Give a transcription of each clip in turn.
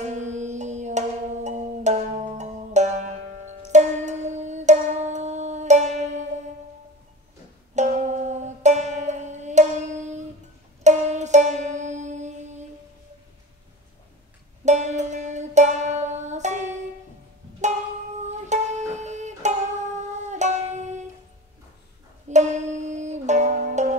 Música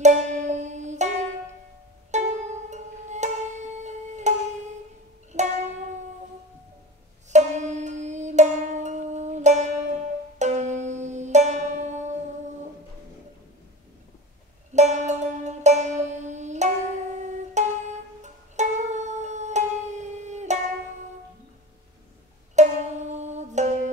you.